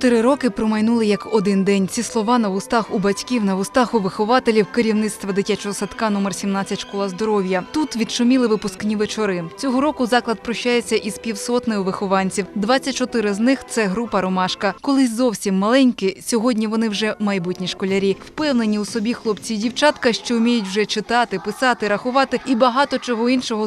Чотири роки промайнули як один день. Ці слова на вустах у батьків, на вустах у вихователів керівництва дитячого садка номер 17 школа здоров'я. Тут відшуміли випускні вечори. Цього року заклад прощається із півсотнею вихованців. 24 з них це група Ромашка. Колись зовсім маленькі. Сьогодні вони вже майбутні школярі. Впевнені у собі хлопці і дівчатка, що вміють вже читати, писати, рахувати і багато чого іншого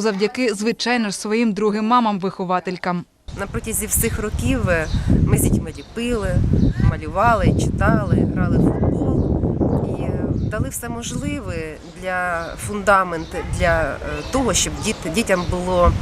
завдяки звичайно ж своїм другим мамам-вихователькам. На протязі всіх років е, ми з дітьми ліпили, малювали, читали, грали в футбол. І е, дали все можливе для фундамент для е, того, щоб діт- дітям було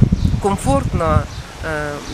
комфортно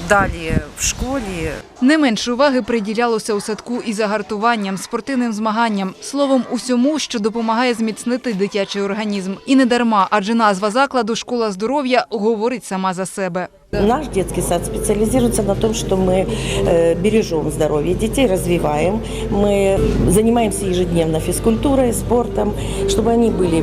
далі в школі. Не менше уваги приділялося у садку і загартуванням, спортивним змаганням, словом, усьому, що допомагає зміцнити дитячий організм. І не дарма, адже назва закладу Школа здоров'я говорить сама за себе. Наш детский сад специализируется на том, что мы э, бережем здоровье детей, развиваем. Мы занимаемся ежедневно физкультурой, спортом, чтобы они были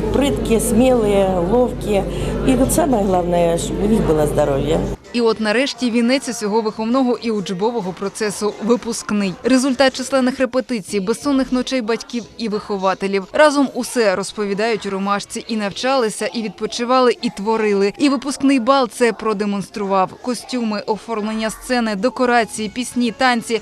прыткие, смелые, ловкие. И вот самое главное, чтобы у них было здоровье. І от нарешті вінець усього виховного і учбового процесу випускний. Результат численних репетицій, безсонних ночей батьків і вихователів. Разом усе розповідають у ромашці і навчалися, і відпочивали, і творили. І випускний бал це продемонстрував. Костюми, оформлення сцени, декорації, пісні, танці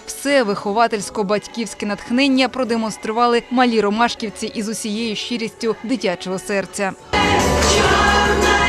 все виховательсько-батьківське натхнення продемонстрували малі ромашківці із усією щирістю дитячого серця. Я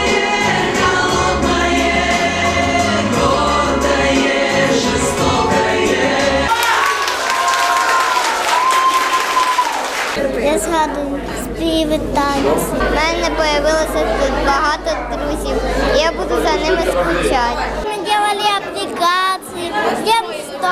згадую співи, танці. У мене з'явилося тут багато друзів. Я буду за ними скучати. Ми робили аплікації, тим, що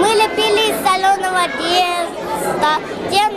ми лепили з соленого теста, тем,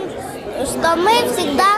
что мы всегда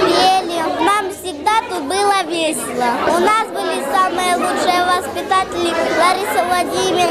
пели. Нам всегда тут было весело. У нас были самые лучшие воспитатели Лариса Владимировна,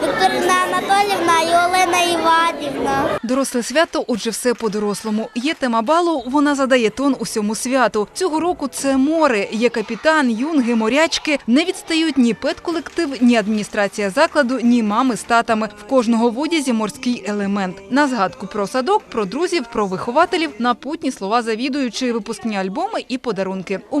Викторина Анатольевна и Олена Иванівна. Доросле свято, отже, все по-дорослому. Є тема балу, вона задає тон усьому святу. Цього року це море. Є капітан, юнги, морячки. Не відстають ні педколектив, ні адміністрація закладу, ні мами з татами. В кожного в одязі морський елемент. На згадку про садок, про друзів, про вихователів, напутні слова завідуючи, випускні альбоми і подарунки. У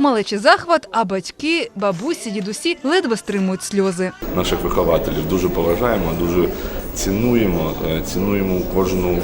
малечі захват, а батьки, бабусі, дідусі ледве стримують сльози. наших вихователів дуже поважаємо, дуже цінуємо, е, цінуємо кожну е,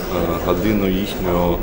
годину їхнього,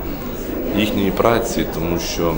їхньої праці, тому що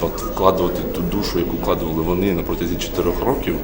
от вкладувати ту душу, яку вкладували вони на протязі чотирьох років,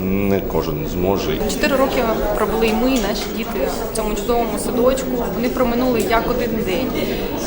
не кожен зможе. Чотири роки провели і ми, і наші діти в цьому чудовому садочку. Вони проминули як один день.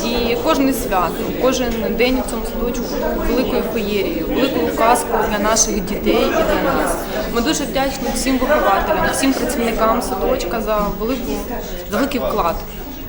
І кожне свято, кожен день в цьому садочку великою феєрією, великою казкою для наших дітей і для нас. Ми дуже вдячні всім вихователям, всім працівникам садочка за велику, за великий вклад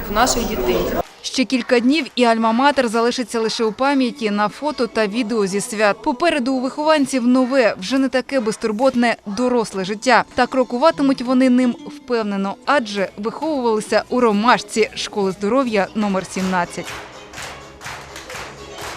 в наших дітей. Ще кілька днів і Альма-Матер залишиться лише у пам'яті на фото та відео зі свят. Попереду у вихованців нове, вже не таке безтурботне доросле життя. Та крокуватимуть вони ним впевнено, адже виховувалися у ромашці школи здоров'я номер 17.